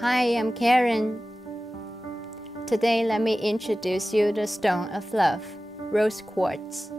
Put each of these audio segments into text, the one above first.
Hi, I'm Karen. Today, let me introduce you the stone of love, rose quartz.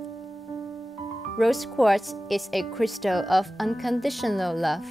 Rose quartz is a crystal of unconditional love.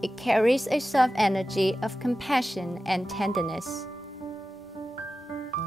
It carries a soft energy of compassion and tenderness.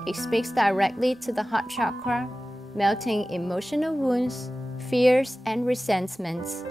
It speaks directly to the heart chakra, melting emotional wounds, fears, and resentments.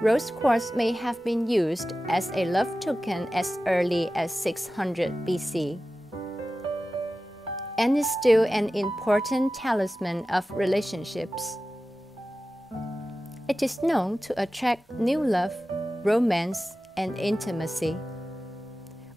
Rose quartz may have been used as a love token as early as 600 BC and is still an important talisman of relationships. It is known to attract new love, romance, and intimacy,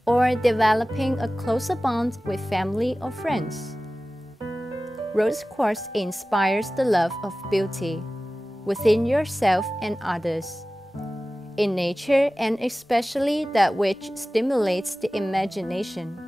or developing a closer bond with family or friends. Rose quartz inspires the love of beauty within yourself and others in nature and especially that which stimulates the imagination.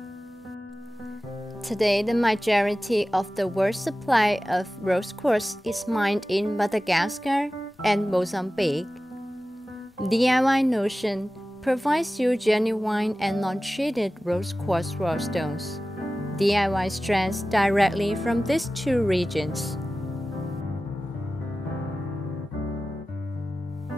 Today, the majority of the world's supply of rose quartz is mined in Madagascar and Mozambique. DIY Notion provides you genuine and non-treated rose quartz raw stones. DIY strands directly from these two regions.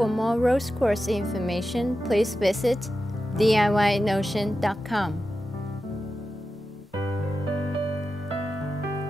For more rose quartz information, please visit DIYnotion.com.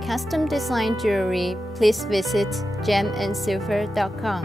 Custom design jewelry, please visit gemandsilver.com.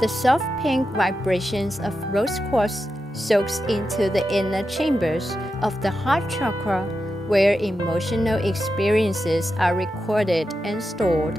The soft pink vibrations of rose quartz soaks into the inner chambers of the heart chakra where emotional experiences are recorded and stored.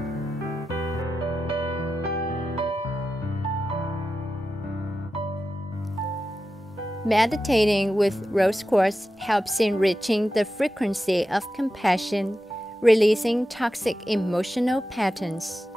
Meditating with rose quartz helps in reaching the frequency of compassion, releasing toxic emotional patterns.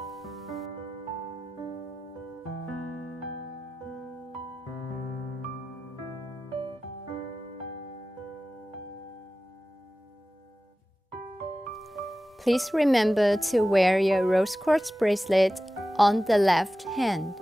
Please remember to wear your rose quartz bracelet on the left hand.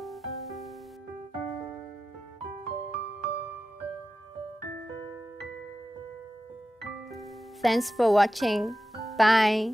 Thanks for watching. Bye.